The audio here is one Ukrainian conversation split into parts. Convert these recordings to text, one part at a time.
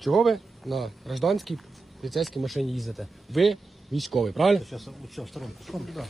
Чого ви на гражданській поліцейській машині їздите? Ви військовий, правильно? Сейчас вот сторонку. в. Да.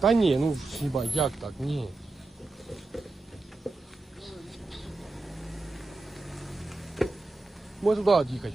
Та ні, ну хіба як так? Ні. Може туди їхати.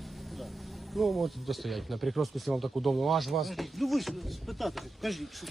Ну, можете туди стояти. На перекрестку, якщо вам так удобно. Аж вас. Подождіть, Ну ви ж спитати, кажіть, що,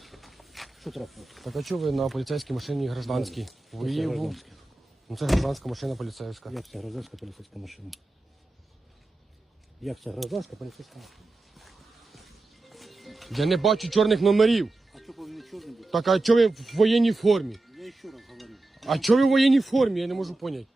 що? Так а чого ви на поліцейській машині гражданській? Ви Це її в- гражданське. Ну це гражданська машина поліцейська. Як це гражданська поліцейська машина? Як це гражданська поліцейська машина? Я не бачу чорних номерів. А що повинні чорний бути? Так а чого ви в воєнній формі? Я ще раз говорю. А чого ви в воєнній формі? Я не можу поняти.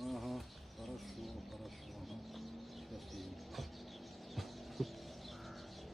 Ага, хорошо, хорошо. Ага. Сейчас я...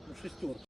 Ну, шестерка.